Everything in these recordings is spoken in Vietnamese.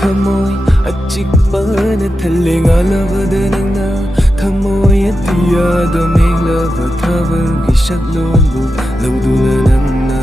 ꯊꯃꯣꯏ ꯑꯆꯤꯛꯄꯅ ꯊꯜꯂꯦ ꯉꯥꯜꯂꯕꯗ ꯅꯪꯅ ꯊꯃꯣꯏ ꯑꯇꯤꯌꯥꯗ ꯃꯦꯡꯂꯕ ꯊꯥꯕꯜꯒꯤ ꯁꯛꯂꯣꯟꯕꯨ ꯂꯧꯗꯨꯅ ꯅꯪꯅ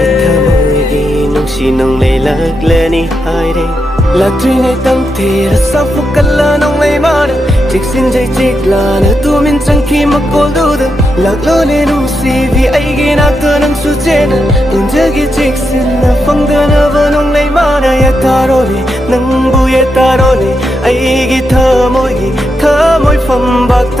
ಮಕ್ಕೋಲ್ದೂದ ಲಗ್ಲೋ ನೇನು ಸಿವಿ ಐಗೆ ನಾತ ನಂಗ್ ಸುಚೇನ ಉಂಜಗೆ ಚಿಕ್ಸಿನ ಫಂಗನವ ನೊಂಗ್ಲೈ ಮಾನ ಎತ್ತಾರೋನೆ ನಂಗು ಎತ್ತಾರೋನೆ ಐಗೆ ಥಮೋಗಿ ಥಮೋಯ್ ಫಂಬಾಕ್ತ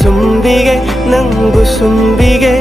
ಸುಂಬಿಗೆ ನಂಗು ಸುಂಬಿಗೆ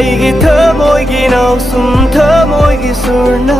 ಐಗೆ ಥಮೋಗಿ ನಾವು ಸುಂ ಥಮೋಗಿ ಸುರ್ಣ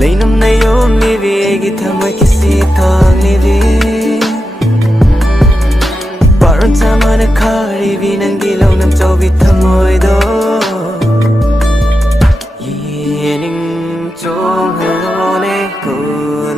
ꯂꯩꯅꯝ ꯅꯌꯣꯝ ꯅꯤꯕꯤ ꯑꯩꯒꯤ ꯊꯃꯣꯏꯒꯤ ꯁꯤ ꯊꯥꯡ ꯅꯤꯕꯤ ꯄꯥꯔꯣꯟ ꯆꯥꯃꯅ ꯈꯥꯔꯤꯕꯤ ꯅꯪꯒꯤ ꯂꯧꯅꯝ ꯆꯥꯎꯕꯤ ꯊꯃꯣꯏꯗꯣ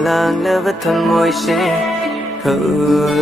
lang lava thamoy se Khu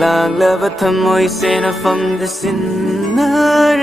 lang lava thamoy se na pham de sin nar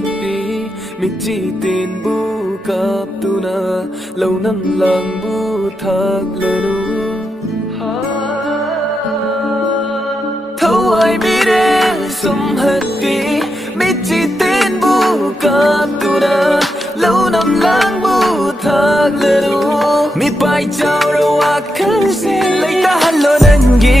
wakansin Laitahalo nangi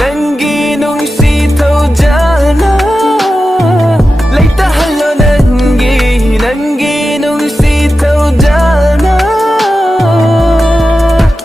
Nangi nung sitaw jana Laitahalo nangi Nangi nung sitaw jana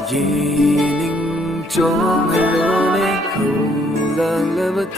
Yining jong alone Kulang labat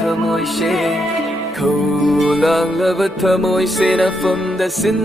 tamoy shake from the sin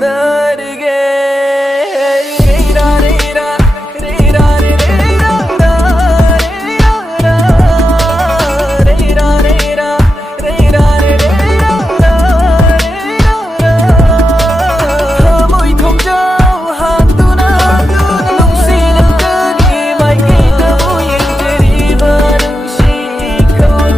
that again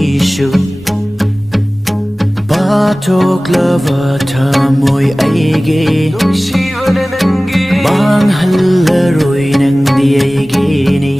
Giêsu ba thuộc lava tha môi ai ge bang hal la rồi nang đi ai ge ni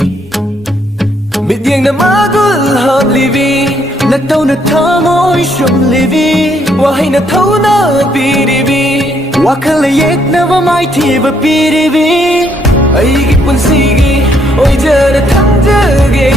biết yang na magul hab livi nagtaw na tha môi shum livi wahay na thâu na pirivi wakal yek na va mai thi va pirivi ai gi punsi gi oi jara tham jage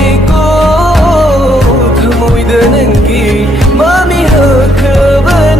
흐르는 길 마음이 흑흡을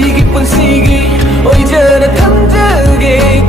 깊은 시기 언제나 탐지기.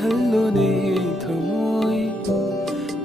흘러내린 thời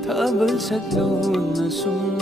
thả vẫn sắc đâu na sung.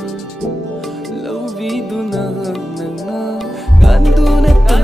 Lâu vì tu na na na gan tu na ta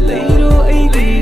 lấy ro ai đi.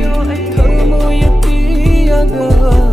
thơ môi yết ti yada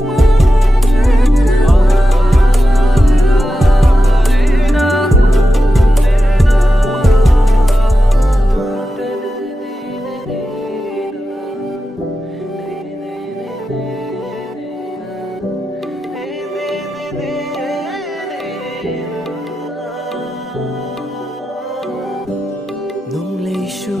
Su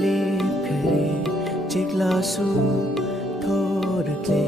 li kari chik la su tho dak le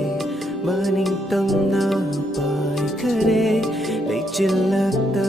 maning tang na pai kare le chilak ta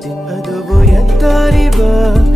tin adu boyan tari ba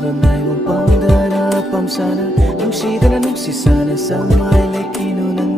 Ranay mo pang darapam sana. Nung si dananong si sana sa may like kinunan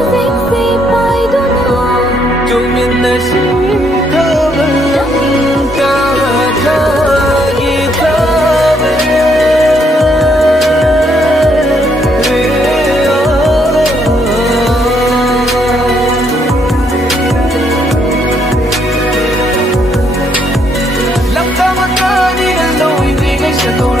siendo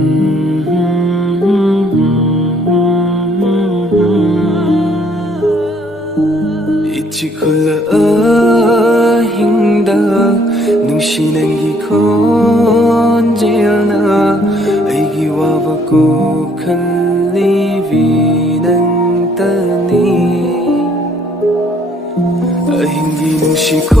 무심코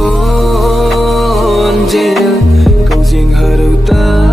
언제나 평생 하루 따